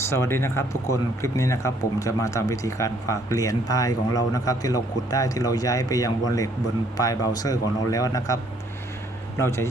สวัสดีนะครับทุกคนคลิปนี้นะครับผมจะมาทำวิธีการฝากเหรียญพายของเรานะครับ ที่เราขุดได้ที่เราย้ายไปยังวอลเล็ตบนปลายเบราว์เซอร์ของเราแล้วนะครับ เราจะ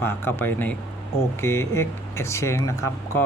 ฝากเข้าไปใน OKX Exchange นะครับก็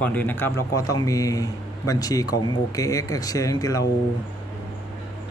ก่อนอื่นนะครับเราก็ต้องมีบัญชีของ OKX Exchange ที่เรา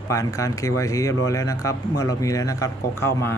ผ่านการ KYC เรียบร้อยแล้วนะครับ เมื่อเรามีแล้วนะครับก็เข้ามา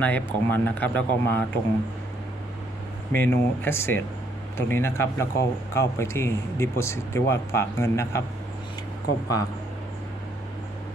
ในแอปของมันนะครับ แล้วก็มาตรงเมนู Asset ตรงนี้นะครับ แล้วก็เข้าไปที่ deposit หรือว่าฝากเงินนะครับ ก็ฝาก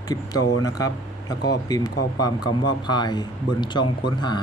คริปโตนะครับ แล้วก็พิมพ์ข้อความคำว่าพายบนช่องค้นหา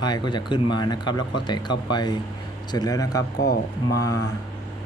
พายก็จะขึ้นมานะครับ แล้วก็แตะเข้าไปเสร็จแล้วนะครับ ก็มา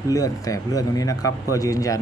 เลื่อนแตะเลื่อนตรงนี้นะครับ เพื่อยืนยัน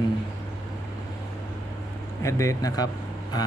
address นะครับอ่า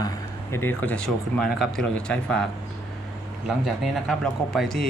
address ก็จะโชว์ขึ้นมานะครับ ที่เราจะใช้ฝาก หลังจากนี้นะครับ เราก็ไปที่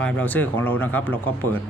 ฟล์เบราว์เซอร์ของเรานะครับ เราก็เปิด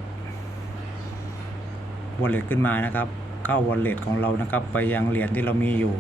wallet ขึ้นมานะครับ เข้า wallet ของเรานะครับ ไปยังเหรียญที่เรามีอยู่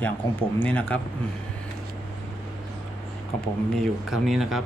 อย่างของผมนี่นะครับของผมมีอยู่คำนี้นะครับ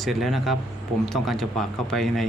เสร็จแล้วนะครับ ผมต้องการจะฝากเข้าไปใน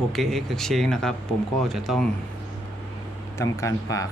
OKX Exchange นะครับ ผมก็จะต้องทำการฝาก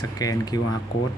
สแกน QR code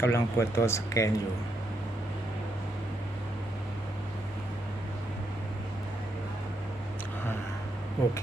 กำลังเปิดตัวสแกนอยู่ โอเค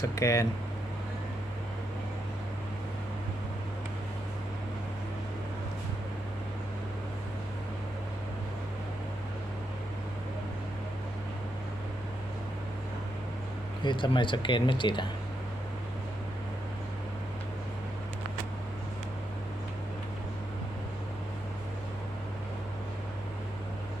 สแกน เฮ้ยทำไมสแกนไม่ติดอะ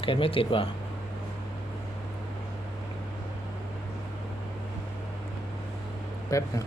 แกนไม่ติดว่ะแป๊บนึง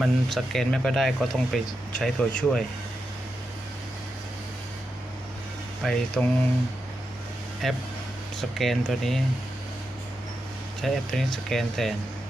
มันสแกนไม่ก็ได้ก็ต้องไปใช้ตัวช่วย ไปตรงแอปสแกนตัวนี้ ใช้แอปตัวนี้สแกนแทน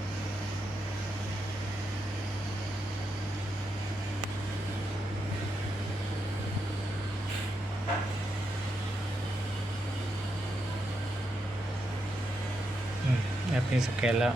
แอปนี้สแกนแล้ว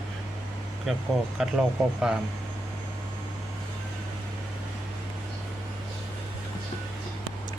แล้วก็คัดลอกข้อความ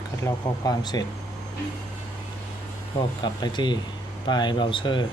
คัดลอกข้อความเสร็จ ก็กลับไปที่ปลายเบราว์เซอร์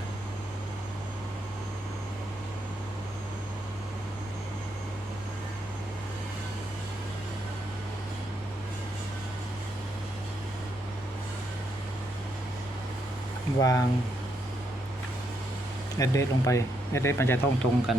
วาง แอดเดสลงไปแอดเดสมันจะต้องตรงกัน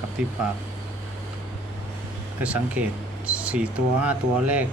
กับที่ฝากไปสังเกต 4 ตัว 5 ตัวแรก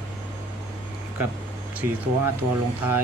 กับ 4 ตัว 5 ตัวลงท้าย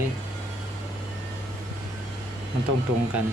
มันต้องตรงกัน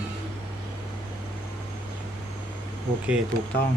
โอเคถูกต้อง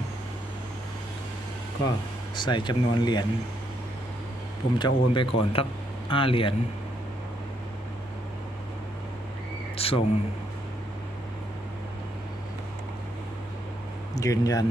ก็ใส่จำนวนเหรียญผมจะโอนไปก่อนสัก5เหรียญส่ง ยืนยัน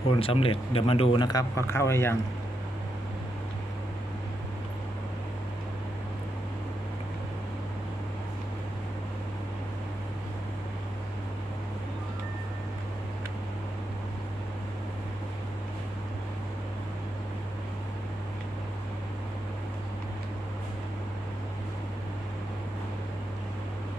โอนสำเร็จ เดี๋ยวมาดูนะครับว่าเข้าหรือยัง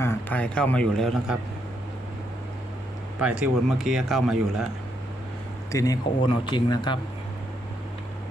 อ่าพายเข้ามาอยู่แล้วนะครับไปที่โอนเมื่อกี้เข้ามาอยู่แล้ว ทีนี้เขาโอนเอาจริงนะครับ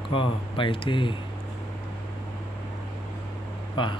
ก็ไปที่ฝาก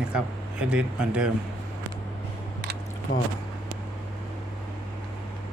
นะครับ edit เหมือนเดิม ก็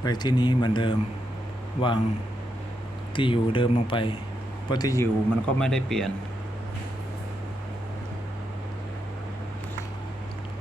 ไปที่นี้เหมือนเดิม วางที่อยู่เดิมลงไป เพราะที่อยู่มันก็ไม่ได้เปลี่ยน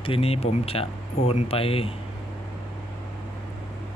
ทีนี้ผมจะโอนไป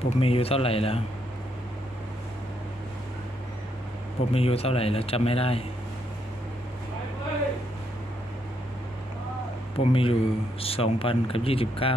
ผมมีอยู่เท่าไหร่แล้ว ผมมีอยู่เท่าไหร่แล้วจำไม่ได้ ผมมีอยู่สองพันกับยี่สิบเก้า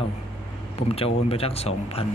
ผมจะโอนไปสักสองพัน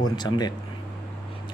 โอนสำเร็จ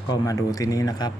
ก็มาดูที่นี้นะครับ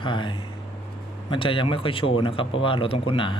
พายมันจะยังไม่ค่อยโชว์นะครับ เพราะว่าเราต้องค้นหา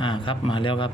อ่าครับมาแล้วครับ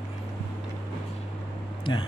เนี่ย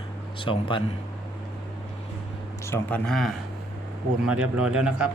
สองพันสองพันห้าโอนมาเรียบร้อยแล้วนะครับ